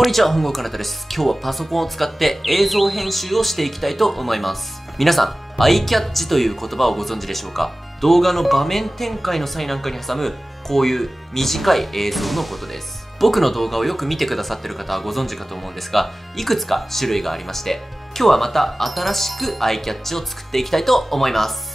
こんにちは、本郷かなたです。今日はパソコンを使って映像編集をしていきたいと思います。皆さん、アイキャッチという言葉をご存知でしょうか？動画の場面展開の際なんかに挟む、こういう短い映像のことです。僕の動画をよく見てくださってる方はご存知かと思うんですが、いくつか種類がありまして、今日はまた新しくアイキャッチを作っていきたいと思います。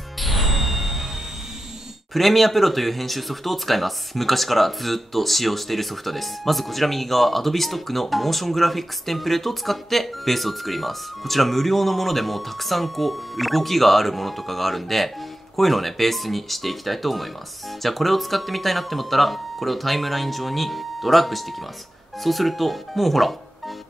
プレミアプロという編集ソフトを使います。昔からずっと使用しているソフトです。まずこちら右側、Adobe Stock のモーショングラフィックステンプレートを使ってベースを作ります。こちら無料のものでもたくさんこう動きがあるものとかがあるんで、こういうのをね、ベースにしていきたいと思います。じゃあこれを使ってみたいなって思ったら、これをタイムライン上にドラッグしていきます。そうすると、もうほら、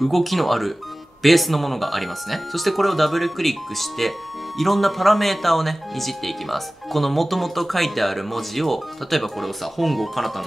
動きのあるベースのものがありますね。そしてこれをダブルクリックして、いろんなパラメータをね、いじっていきます。この元々書いてある文字を、例えばこれをさ、本郷かなたの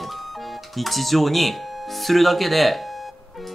日常にするだけで、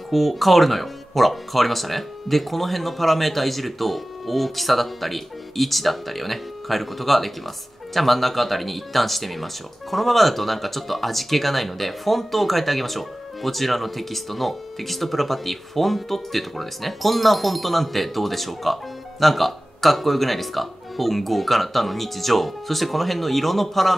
こう変わるのよ。ほら、変わりましたね。で、この辺のパラメータいじると、大きさだったり、位置だったりをね、変えることができます。じゃあ真ん中あたりに一旦してみましょう。このままだとなんかちょっと味気がないので、フォントを変えてあげましょう。こちらのテキストのテキストプロパティフォントっていうところですね。こんなフォントなんてどうでしょうか？なんかかっこよくないですか？本郷奏多の日常。そしてこの辺の色のパラ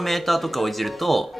メーターとかをいじると、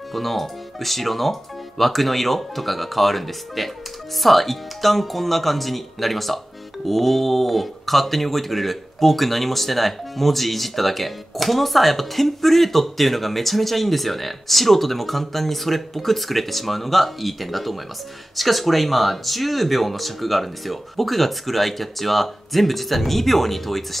この後ろの枠の色とかが変わるんですって。さあ、一旦こんな感じになりました。おー、勝手に動いてくれる。僕何もしてない。文字いじっただけ。このさ、やっぱテンプレートっていうのがめちゃめちゃいいんですよね。素人でも簡単にそれっぽく作れてしまうのがいい点だと思います。しかしこれ今、10秒の尺があるんですよ。僕が作るアイキャッチは全部実は2秒に統一し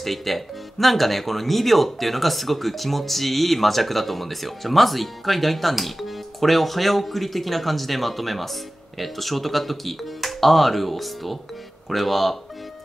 ていて、なんかね、この2秒っていうのがすごく気持ちいい魔弱だと思うんですよ。じゃまず一回大胆に、これを早送り的な感じでまとめます。えっと、ショートカットキー R を押すと、これは、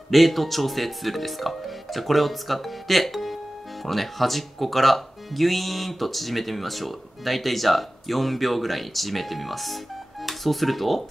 レート調整ツールですか？じゃあこれを使って、このね、端っこからギュイーンと縮めてみましょう。だいたいじゃあ4秒ぐらいに縮めてみます。そうすると、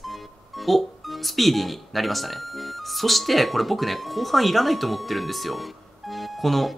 お、スピーディーになりましたね。そして、これ僕ね、後半いらないと思ってるんですよ。この、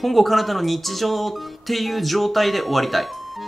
本郷かなたの日常っていう状態で終わりたい。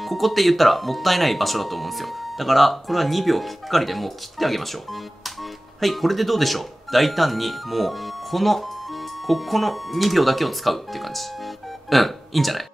ここって言ったらもったいない場所だと思うんですよ。だから、これは2秒きっかりでもう切ってあげましょう。はい、これでどうでしょう？大胆に、もう、この、ここの2秒だけを使うっていう感じ。うん、いいんじゃない？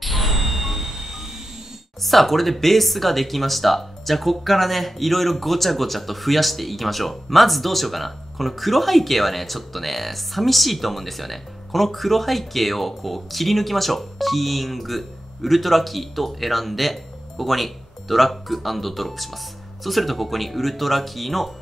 さあ、これでベースができました。じゃあ、こっからね、いろいろごちゃごちゃと増やしていきましょう。まずどうしようかな。この黒背景はね、ちょっとね、寂しいと思うんですよね。この黒背景をこう切り抜きましょう。キーイング、ウルトラキーと選んで、ここにドラッグドロップします。そうするとここにウルトラキーの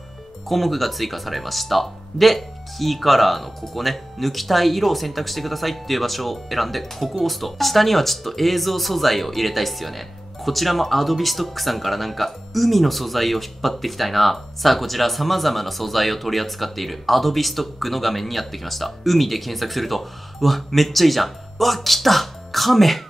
項目が追加されました。で、キーカラーのここね、抜きたい色を選択してくださいっていう場所を選んで、ここを押すと、下にはちょっと映像素材を入れたいっすよね。こちらも Adobe Stock さんからなんか海の素材を引っ張っていきたいな。さあこちら様々な素材を取り扱っている Adobe Stock の画面にやってきました。海で検索すると、うわ、めっちゃいいじゃん。うわ、来た亀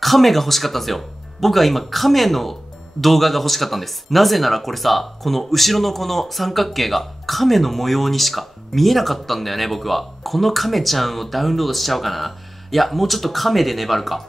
亀が欲しかったんですよ。僕は今亀の動画が欲しかったんです。なぜならこれさ、この後ろのこの三角形が亀の模様にしか見えなかったんだよね、僕は。この亀ちゃんをダウンロードしちゃおうかな。いや、もうちょっと亀で粘るか。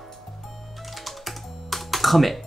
亀。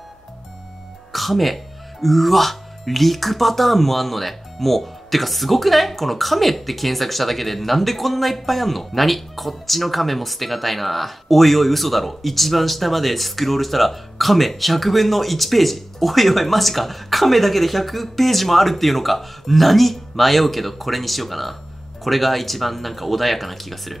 亀。うわ、陸パターンもあんのね。もう、てかすごくない？この亀って検索しただけでなんでこんないっぱいあんの？何？こっちの亀も捨てがたいなおいおい嘘だろ。一番下までスクロールしたら亀100分の1ページ。おいおいマジか。亀だけで100ページもあるっていうのか。何？迷うけどこれにしようかな。これが一番なんか穏やかな気がする。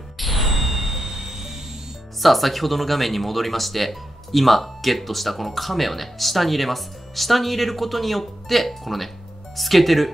さあ先ほどの画面に戻りまして、今ゲットしたこの亀をね、下に入れます。下に入れることによって、このね、透けてる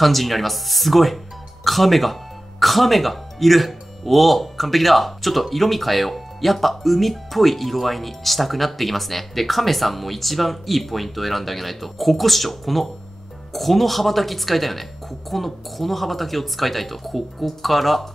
感じになります。すごい亀が、亀がいるおお完璧だちょっと色味変えよう。やっぱ海っぽい色合いにしたくなってきますね。で、亀さんも一番いいポイントを選んであげないと。ここっしょ。この、この羽ばたき使いたいよね。ここの、この羽ばたきを使いたいと。ここから、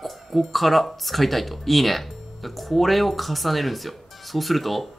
ここから使いたいと。いいね。これを重ねるんですよ。そうすると、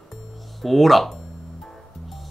ほら。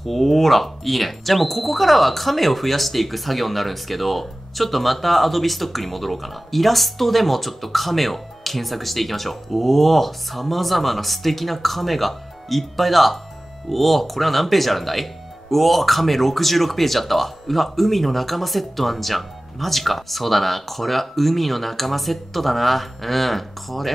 ほーら、いいね。じゃあもうここからは亀を増やしていく作業になるんですけど、ちょっとまたアドビストックに戻ろうかな。イラストでもちょっと亀を検索していきましょう。おー、様々な素敵な亀がいっぱいだ。おー、これは何ページあるんだい？おー、亀66ページあったわ。うわ、海の仲間セットあんじゃん。マジか。そうだな。これは海の仲間セットだな。うん。これ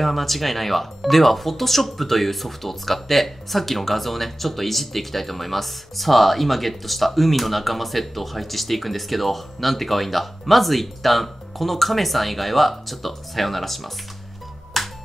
は間違いないわ。では、Photoshop というソフトを使って、さっきの画像をね、ちょっといじっていきたいと思います。さあ、今ゲットした海の仲間セットを配置していくんですけど、なんて可愛いんだ。まず一旦、この亀さん以外は、ちょっとさよならします。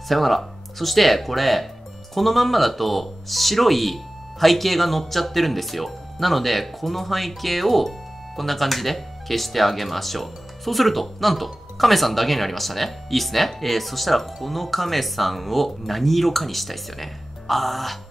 さよなら。そして、これ、このまんまだと、白い背景が乗っちゃってるんですよ。なので、この背景を、こんな感じで消してあげましょう。そうすると、なんと、亀さんだけになりましたね。いいっすね。えー、そしたら、この亀さんを何色かにしたいっすよね。あ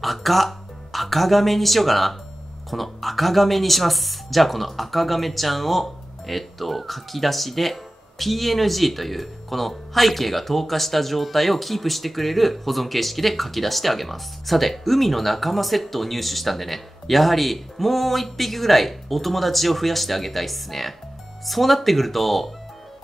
ー、赤、赤亀にしようかな。この赤亀にします。じゃあ、この赤亀ちゃんを、えっと、書き出しで、PNG というこの背景が透過した状態をキープしてくれる保存形式で書き出してあげますさて海の仲間セットを入手したんでねやはりもう一匹ぐらいお友達を増やしてあげたいっすねそうなってくると、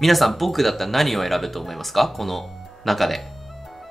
皆さん僕だったら何を選ぶと思いますか？この中で。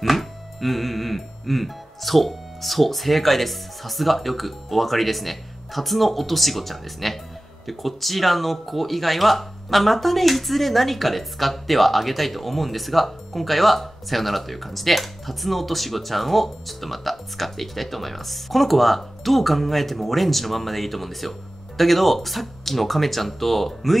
ん？うんうんうんうん。そう。そう。正解です。さすがよくお分かりですね。タツノオトシゴちゃんですね。で、こちらの子以外は、まあ、またね、いずれ何かで使ってはあげたいと思うんですが、今回はさよならという感じで、タツノオトシゴちゃんをちょっとまた使っていきたいと思います。この子はどう考えてもオレンジのまんまでいいと思うんですよ。だけど、さっきの亀ちゃんと向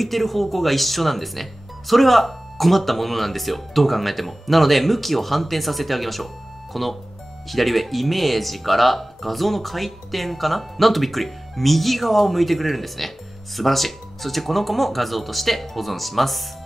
いてる方向が一緒なんですね。それは困ったものなんですよ。どう考えても。なので、向きを反転させてあげましょう。この左上、イメージから画像の回転かな？なんとびっくり。右側を向いてくれるんですね。素晴らしい。そしてこの子も画像として保存します。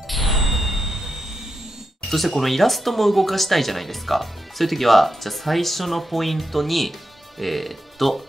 そしてこのイラストも動かしたいじゃないですか。そういう時は、じゃあ最初のポイントに、えー、っと、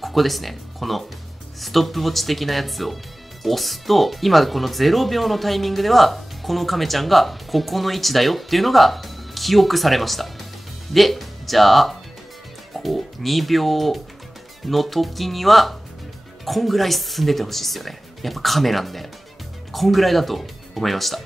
ここですね。このストップウォッチ的なやつを押すと、今この0秒のタイミングでは、この亀ちゃんがここの位置だよっていうのが記憶されました。で、じゃあ、こう、2秒の時には、こんぐらい進んでてほしいですよね。やっぱ亀なんで。こんぐらいだと思いました。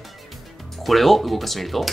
これを動かしてみると、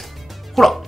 ほら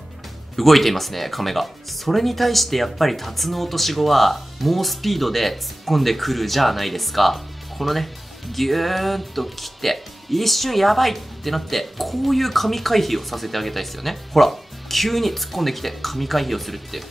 動いていますね、亀が。それに対してやっぱりタツノオトシゴは猛スピードで突っ込んでくるじゃないですか。このね、ギューンと来て、一瞬やばいってなって、こういう神回避をさせてあげたいですよね。ほら、急に突っ込んできて神回避をするって、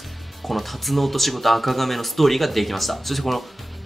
このタツノオトシゴと赤亀のストーリーができました。そしてこの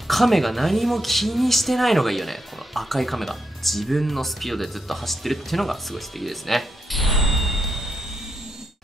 亀が何も気にしてないのがいいよね。この赤い亀が。自分のスピードでずっと走ってるっていうのがすごい素敵ですね。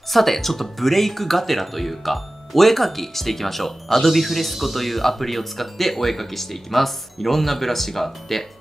さて、ちょっとブレイクがてらというか、お絵かきしていきましょう。Adobe Fresco というアプリを使ってお絵かきしていきます。いろんなブラシがあって、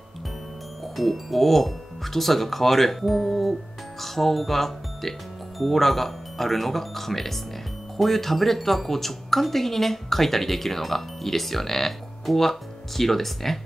こう、お太さが変わる。こう、顔があって、甲羅があるのが亀ですね。こういうタブレットはこう直感的にね、描いたりできるのがいいですよね。ここは黄色ですね。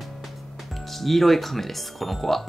黄色い亀です、この子は。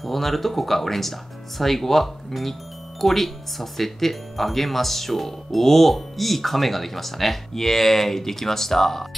そうなるとここはオレンジだ。最後はニッこりさせてあげましょう。おおいい亀ができましたね。イエーイ、できました。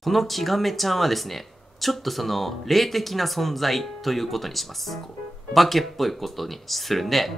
このキガメちゃんはですね、ちょっとその、霊的な存在ということにします。こう、化けっぽいことにするんで、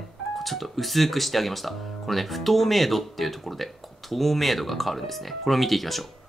ちょっと薄くしてあげました。このね、不透明度っていうところで、透明度が変わるんですね。これを見ていきましょう。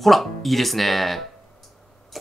ほら、いいですね。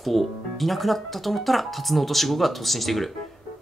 こう、いなくなったと思ったら、タツノオトシゴが突進してくる。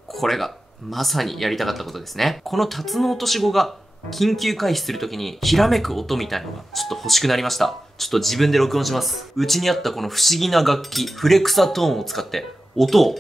これがまさにやりたかったことですね。このタツノオトシゴが緊急回避するときに、ひらめく音みたいのがちょっと欲しくなりました。ちょっと自分で録音します。うちにあったこの不思議な楽器、フレクサトーンを使って、音を、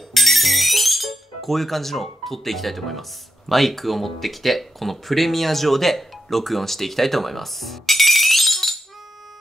こういう感じのを取っていきたいと思います。マイクを持ってきて、このプレミア上で録音していきたいと思います。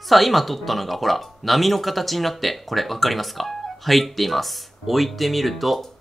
さあ、今撮ったのが、ほら、波の形になって、これわかりますか？入っています。置いてみると、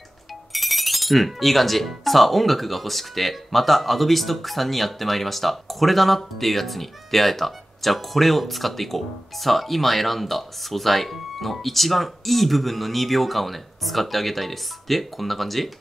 うん、いい感じ。さあ、音楽が欲しくて、また Adobe Stock さんにやってまいりました。これだなっていうやつに出会えた。じゃあ、これを使っていこう。さあ、今選んだ素材の一番いい部分の2秒間をね、使ってあげたいです。で、こんな感じ？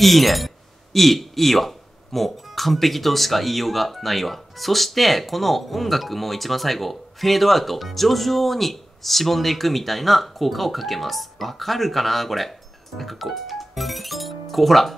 いいね。いい、いいわ。もう完璧としか言いようがないわ。そして、この音楽も一番最後、フェードアウト、徐々にしぼんでいくみたいな効果をかけます。わかるかなこれ。なんかこう、こうほら、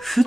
ふっ、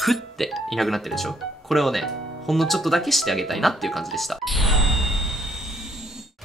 ふっていなくなってるでしょこれをね、ほんのちょっとだけしてあげたいなっていう感じでした。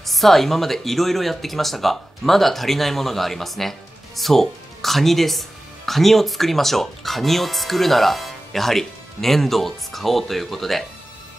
さあ今まで色々やってきましたが、まだ足りないものがありますね。そう、カニです。カニを作りましょう。カニを作るなら、やはり粘土を使おうということで、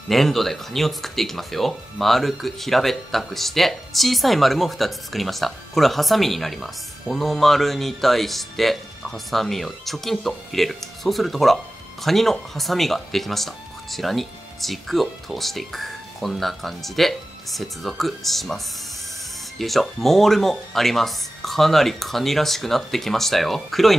粘土でカニを作っていきますよ。丸く平べったくして、小さい丸も2つ作りました。これはハサミになります。この丸に対して、ハサミをチョキンと入れる。そうするとほら、カニのハサミができました。こちらに軸を通していく。こんな感じで接続します。よいしょ。モールもあります。かなりカニらしくなってきましたよ。黒い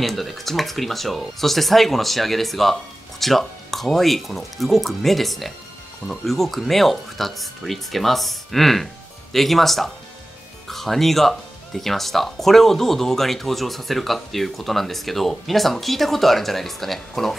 粘土で口も作りましょう。そして最後の仕上げですが、こちら、かわいいこの動く目ですね。この動く目を2つ取り付けます。うん。できました。カニができました。これをどう動画に登場させるかっていうことなんですけど、皆さんも聞いたことあるんじゃないですかね。この、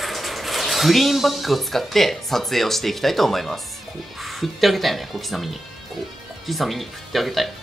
グリーンバックを使って撮影をしていきたいと思います。こう、振ってあげたいよね、小刻みに。こう、小刻みに振ってあげたい。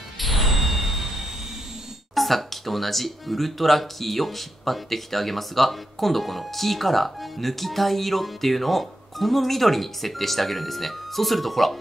さっきと同じウルトラキーを引っ張ってきてあげますが、今度このキーカラー、抜きたい色っていうのをこの緑に設定してあげるんですね。そうするとほら、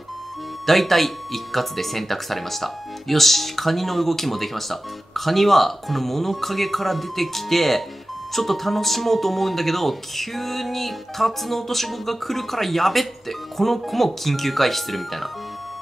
大体一括で選択されました。よし、カニの動きもできました。カニはこの物陰から出てきて、ちょっと楽しもうと思うんだけど、急にタツノオトシゴが来るからやべって、この子も緊急回避するみたいな、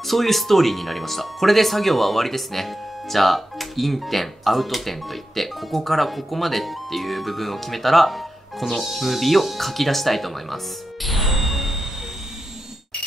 そういうストーリーになりました。これで作業は終わりですね。じゃあ、イン点、アウト点といって、ここからここまでっていう部分を決めたら、このムービーを書き出したいと思います。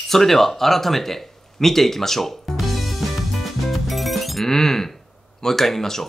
それでは改めて見ていきましょう。うん。もう一回見ましょ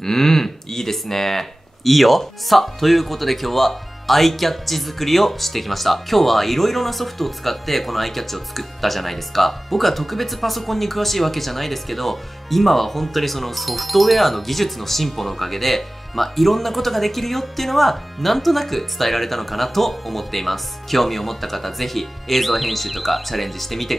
う。うん。いいですね。いいよ。さあ、ということで今日はアイキャッチ作りをしてきました。今日はいろいろなソフトを使ってこのアイキャッチを作ったじゃないですか。僕は特別パソコンに詳しいわけじゃないですけど、今は本当にそのソフトウェアの技術の進歩のおかげで、まあ、いろんなことができるよっていうのは、なんとなく伝えられたのかなと思っています。興味を持った方、ぜひ映像編集とかチャレンジしてみて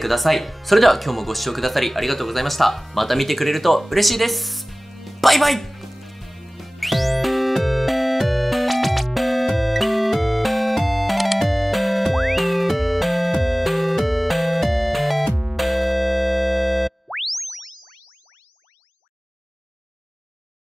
ください。それでは今日もご視聴くださりありがとうございました。また見てくれると嬉しいです。バイバイ